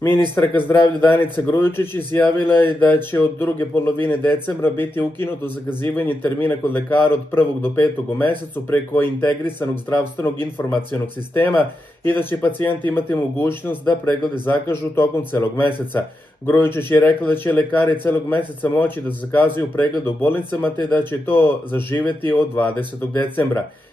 Ministarka zdravlja Danica Grujičić izjavila je da će od druge polovine decembra biti ukinuto zakazivanje termina kod lekara od 1. do 5. u mesecu preko integrisanog zdravstvenog informacijonog sistema i da će pacijenti imati mogućnost da preglede zakažu tokom celog meseca. Grujičić je rekla da će lekari celog meseca moći da zakazuju pregled u bolnicama te da će to zaživeti od 20. decembra.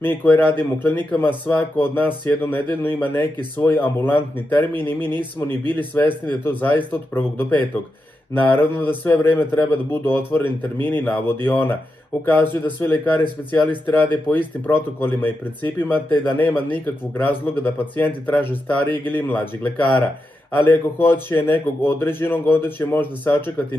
Mi koji radimo u klinikama, svako od nas jednom nedeljno ima neki svoj ambulantni termin i mi nismo ni bili svesni da je to zaista od prvog do petog. Naravno da sve vreme treba da budu otvoreni termini, navodi ona. Ukazuje da svi lekari specijalisti rade po istim protokolima i principima, te da nema nikakvog razloga da pacijenti traže starijeg ili mlađeg lekara ali ako hoće nekog određenog, onda će možda sačekati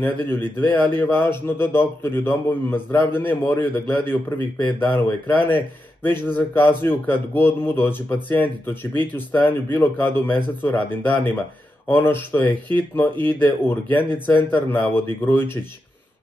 nedelju ili dve, ali je važno da doktori u domovima zdravlja ne moraju da gledaju prvih pet dana u ekrane, već da zakazuju kad god mu dođe pacijenti. To će biti u stanju bilo kada u mesecu radnim danima. Ono što je hitno ide u urgentni centar, navodi Grujičić.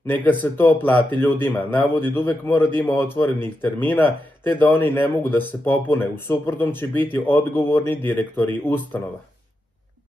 Neka se to plati ljudima. Navodi da uvek mora da ima otvorenih termina, te da oni ne mogu da se popune. U suprotnom će biti odgovorni direktori ustanova.